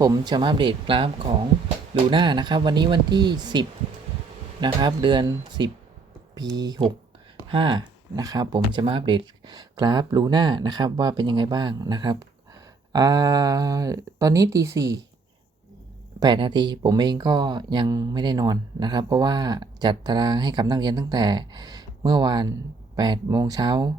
ผมจะมาอัปเดตกราฟของลูน่านะครับ วันนี้วันที่ 10 นะครับ เดือน 10 ปี 65 นะครับ ผมจะมาอัปเดตกราฟลูน่านะครับ ว่าเป็นยังไงบ้างนะครับอตอนนี้ตีสี่แปดนาทีผมเองก็ยังไม่ได้นอนนะครับ เพราะว่าจัดตารางให้กับนักเรียนตั้งแต่เมื่อวาน8โมงเช้า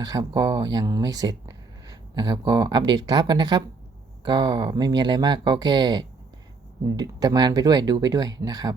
นะครับ ก็ยังไม่เสร็จนะครับ ก็อัปเดตกราฟกันนะครับ ก็ไม่มีอะไรมากก็แค่ดูทำงานไปด้วยดูไปด้วยนะครับ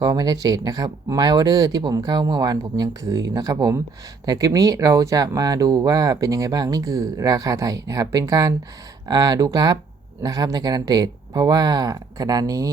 ก็ไม่ได้เทรดนะครับ My Order ที่ผมเข้าเมื่อวานผมยังถืออยู่นะครับผม แต่คลิปนี้เราจะมาดูว่าเป็นยังไงบ้างนี่คือราคาไทยนะครับ เป็นการาดูกราฟนะครับในการเทรดเพราะว่ากระดานนี้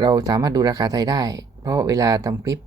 เราสามารถดูราคาไทยได้ เพราะเวลาทำคลิป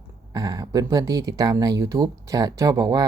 เพื่อนๆที่ติดตามใน YouTube จะชอบบอกว่า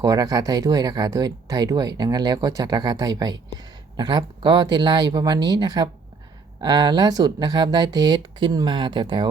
ขอราคาไทยด้วยราคาด้วยไทยด้วย ดังนั้นแล้วก็จัดราคาไทยไป นะครับ ก็เทนไลน์อยู่ประมาณนี้นะครับล่าสุดนะครับได้เทสขึ้นมาแถวแถว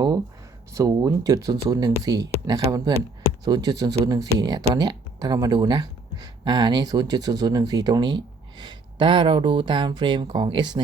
0.0014 นะครับเพื่อนๆ 0.0014 เนี่ย ตอนเนี้ย ถ้าเรามาดูนะ อ่า นี่ 0.0014 ตรงนี้ ถ้าเราดูตามเฟรมของ S1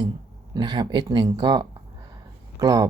นะครับ S1 ก็กรอบ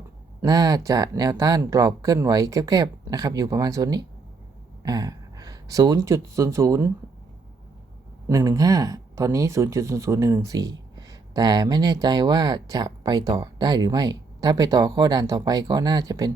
น่าจะแนวต้านกรอบเคลื่อนไหวแคบๆ นะครับ อยู่ประมาณโซนนี้ อ่า 0.00115 ตอนนี้ 0.00114 แต่ไม่แน่ใจว่าจะไปต่อได้หรือไม่ ถ้าไปต่อข้อดันต่อไปก็น่าจะเป็น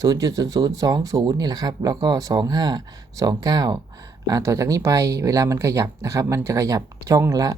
0.0020 นี่แหละครับ แล้วก็ 25 29 อ่า ต่อจากนี้ไปเวลามันขยับนะครับ มันจะขยับช่องละ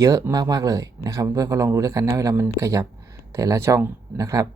เยอะมากๆเลยนะครับเพื่อนก็ลองดูแล้วยกันนะเวลามันขยับแต่ละช่องนะครับ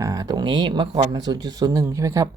อ่า ตรงนี้เมื่อก่อนมัน 0.01 ใช่ไหมครับ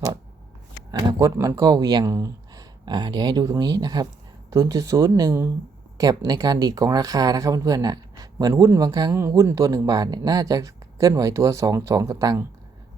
ต่ออนาคตมันก็เวียง อ่า เดี๋ยวให้ดูตรงนี้นะครับ 0.01 แก็บในการดีดของราคานะครับเพื่อนๆนะ เหมือนหุ้นบางครั้งหุ้นตัว 1 บาทเนี่ยน่าจะเคลื่อนไหวตัว 2 2สตังค์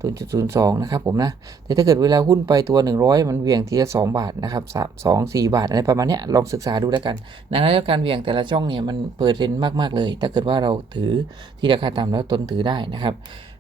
0.02 นะครับผมนะ แต่ถ้าเกิดเวลาหุ้นไปตัว 100 มันเหวี่ยงทีละ 2 บาทนะครับ3 2 4 บาท อะไรประมาณเนี้ยลองศึกษาดูแล้วกันนะแล้วการเหวี่ยงแต่ละช่องเนี่ยมันเปิดเรนมาก ๆ เลย ถ้าเกิดว่าเราถือที่ราคาต่ำแล้วตนถือได้นะครับ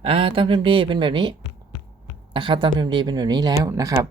อ่าตามเทรนด์เดย์เป็นแบบนี้นะครับตามเทรนด์เดย์เป็นแบบนี้แล้วนะครับ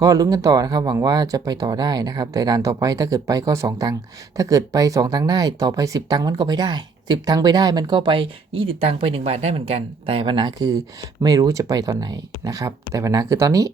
ก็ลุ้นกันต่อนะครับหวังว่าจะไปต่อได้นะครับ แต่ด่านต่อไปถ้าเกิดไปก็ 2 ตังค์ถ้าเกิดไป 2 ตังค์ได้ต่อไป 10 ตังค์มันก็ไปได้ 10 ตังค์ไปได้มันก็ไป 20 ตังค์ไป 1 บาทได้เหมือนกัน แต่ปัญหาคือไม่รู้จะไปตอนไหนนะครับ แต่ปัญหาคือตอนนี้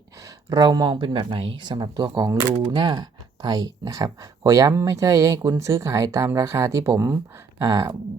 เรามองเป็นแบบไหนสำหรับตัวของลูน่าไทยนะครับขอย้ำไม่ใช่ให้คุณซื้อขายตามราคาที่ผม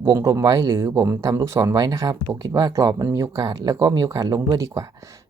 วงกลมไว้หรือผมทำลูกศรไว้นะครับ ผมคิดว่ากรอบมันมีโอกาส แล้วก็มีโอกาสลงด้วยดีกว่า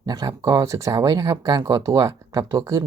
นะครับ ก็ศึกษาไว้นะครับ การก่อตัวกลับตัวขึ้น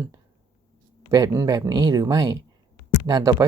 เป็นแบบนี้หรือไม่ด่านต่อไป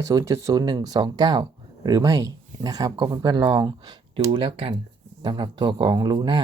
0.0129 หรือไม่ นะครับ ก็เพื่อนๆลองดูแล้วกันสำหรับตัวของลูน่า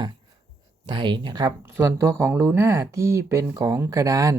ไทยนะครับ ส่วนตัวของลูน่าที่เป็นของกระดาน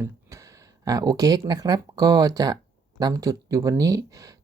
อ่าโอเคนะครับ ก็จะดำจุดอยู่วันนี้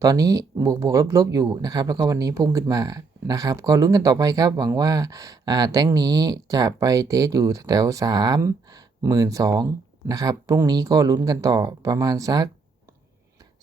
ตอนนี้บวกบวกลบลบอยู่นะครับ แล้วก็วันนี้พุ่งขึ้นมานะครับ ก็ลุ้นกันต่อไปครับ หวังว่าอ่าแต้งนี้จะไปเทสอยู่แถวสามหมื่นสองนะครับ พรุ่งนี้ก็ลุ้นกันต่อประมาณสัก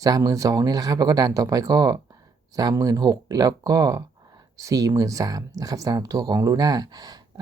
สามหมื่นสองนี่แหละครับ แล้วก็ดันต่อไปก็ สามหมื่นหกแล้วก็สี่หมื่นสามนะครับสำหรับตัวของลูน่า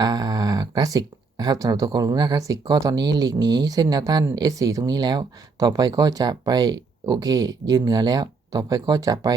อ่าคลาสสิกนะครับสำหรับตัวของลูน่าคลาสสิกก็ตอนนี้หลีกหนีเส้นแนวต้าน S4 ตรงนี้แล้ว ต่อไปก็จะไปโอเค ยืนเหนือแล้ว ต่อไปก็จะไป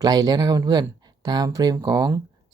ไกลแล้วนะครับเพื่อนๆตามเฟรมของ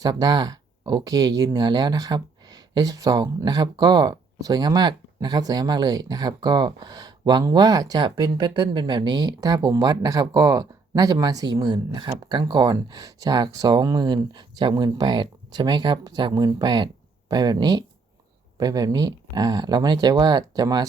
สัปดาห์โอเค ยืนเหนือแล้วนะครับ S12 นะครับก็สวยงามมากนะครับสวยงามมากเลยนะครับ ก็หวังว่าจะเป็นแพทเทิร์นเป็นแบบนี้ ถ้าผมวัดนะครับก็ น่าจะมา40,000นะครับกั้งก่อนจาก 20,000 จาก 18,000 ใช่ไหมครับ จาก 18,000 ไปแบบนี้ ไปแบบนี้ อ่า เราไม่แน่ใจว่าจะมา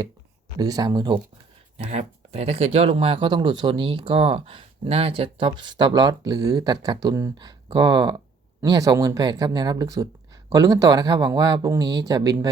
37,000 หรือ 36,000 นะครับ แต่ถ้าเกิดย่อลงมาก็ต้องหลุดโซนนี้ก็น่าจะ stop stop loss หรือตัดขาดทุนก็เนี่ย28,000ครับแนวรับลึกสุด ก็ลุ้นกันต่อนะครับ หวังว่าพรุ่งนี้จะบินไป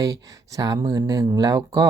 31,000แล้วก็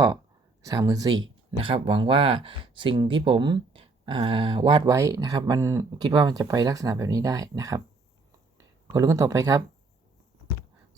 34,000นะครับ หวังว่าสิ่งที่ผม วาดไว้นะครับ มันคิดว่ามันจะไปลักษณะแบบนี้ได้นะครับก็ลุ้นกันต่อไปครับ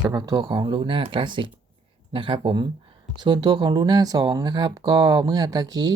สำหรับตัวของ Luna Classic นะครับผมส่วนตัวของ Luna 2นะครับ ก็เมื่อตะกี้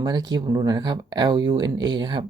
เมื่อตะกี้ผมดูหน่อยนะครับ L U N A นะครับ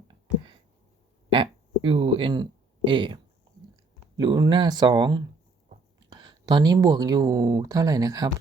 L U N A Luna 2ตอนนี้บวกอยู่เท่าไหร่นะครับ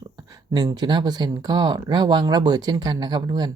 1.5%ก็ระวังระเบิดเช่นกันนะครับเพื่อน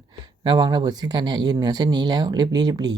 ระวังระเบิดเช่นกันเนี่ยยืนเหนือเส้นนี้แล้วริบลีริบหลี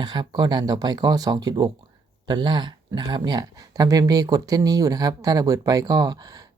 นะครับ ก็ดันต่อไปก็ 2.6 ดอลลาร์นะครับเนี่ยทำเฟรมเดย์กดเส้นนี้อยู่นะครับ ถ้าระเบิดไปก็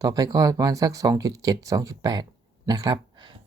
ต่อไปก็ประมาณสัก 2.7 2.8 นะครับ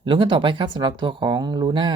ลุ้นกันต่อไปครับสำหรับตัวของ Luna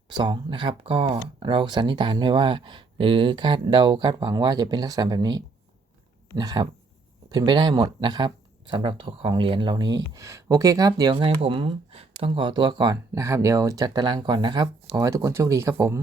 2นะครับ ก็เราสันนิษฐานไว้ว่า หรือคาดเดาคาดหวังว่าจะเป็นลักษณะแบบนี้นะครับ เป็นไปได้หมดนะครับ สำหรับตัวของเหรียญเหล่านี้ โอเคครับ เดี๋ยวไงผมต้องขอตัวก่อนนะครับ เดี๋ยวจัดตารางก่อนนะครับ ขอให้ทุกคนโชคดีครับผม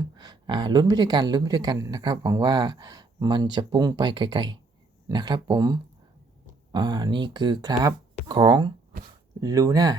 อ่าลุ้นไปด้วยกันลุ้นไปด้วยกันนะครับ หวังว่ามันจะพุ่งไปไกลๆนะครับผมอ่านี่คือครับของ Luna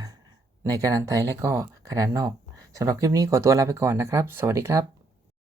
ในกระดานไทยและก็กระดานนอกสำหรับคลิปนี้ขอตัวลาไปก่อนนะครับ สวัสดีครับ